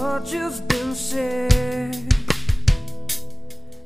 much has been said.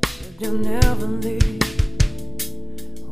If you never leave,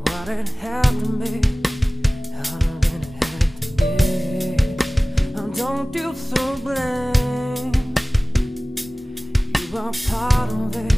what it had to be, how did it have to be? And don't you throw blame. You are part of it.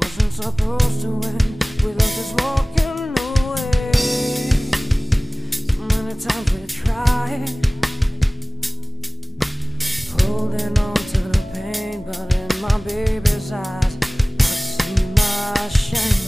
Wasn't supposed to end with us just walking away. So many times we tried holding on to the pain, but in my baby's eyes, I see my shame.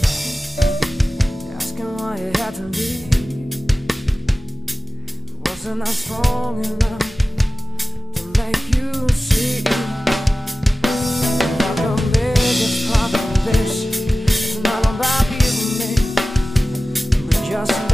Asking why it had to be. Wasn't I strong enough to make you see? That the this is not about you me, but just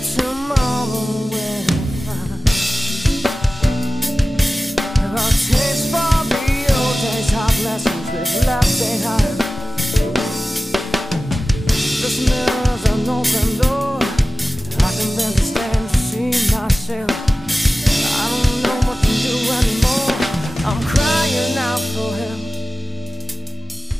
maybe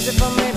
crazy for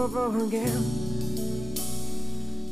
over again.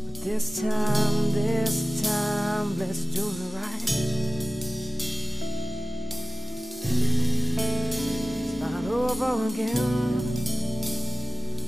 But this time, this time, let's do it right. Start over again.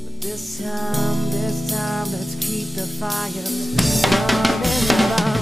But this time, this time, let's keep the fire burning.